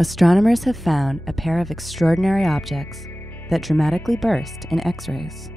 Astronomers have found a pair of extraordinary objects that dramatically burst in X rays.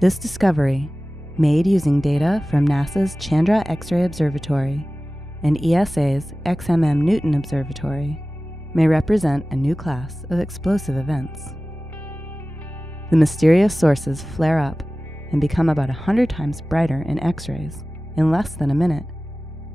This discovery, made using data from NASA's Chandra X ray Observatory and ESA's XMM Newton Observatory, may represent a new class of explosive events. The mysterious sources flare up and become about 100 times brighter in X rays in less than a minute,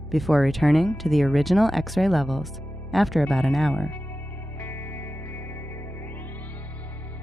before returning to the original X ray levels after about an hour.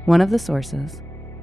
One of the sources,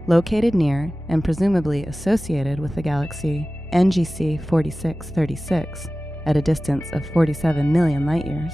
located near and presumably associated with the galaxy NGC 4636 at a distance of 47 million light years,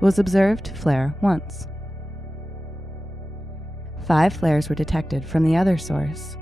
was observed to flare once. Five flares were detected from the other source,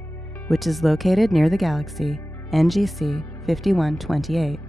which is located near the galaxy NGC 5128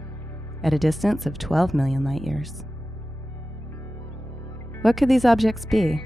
at a distance of 12 million light years. What could these objects be?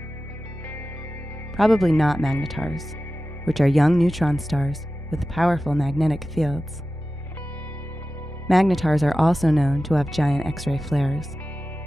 Probably not magnetars, which are young neutron stars with powerful magnetic fields. Magnetars are also known to have giant X ray flares,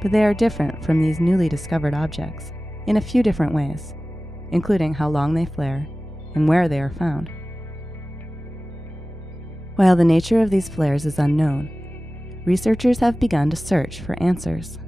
but they are different from these newly discovered objects in a few different ways, including how long they flare and where they are found. While the nature of these flares is unknown, researchers have begun to search for answers.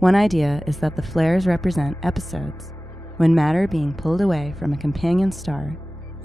One idea is that the flares represent episodes when matter being pulled away from a companion star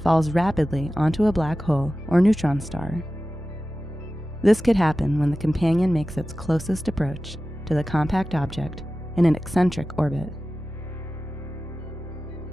falls rapidly onto a black hole or neutron star. This could happen when the companion makes its closest approach to the compact object in an eccentric orbit.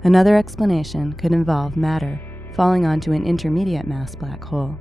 Another explanation could involve matter falling onto an intermediate mass black hole,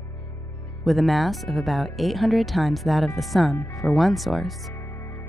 with a mass of about 800 times that of the Sun for one source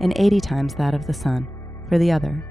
and 80 times that of the Sun for the other.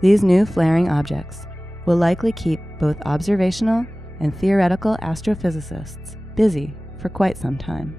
These new flaring objects will likely keep both observational and theoretical astrophysicists busy for quite some time.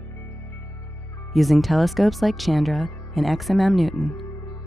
Using telescopes like Chandra and XMM Newton,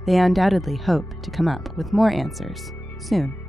they undoubtedly hope to come up with more answers soon.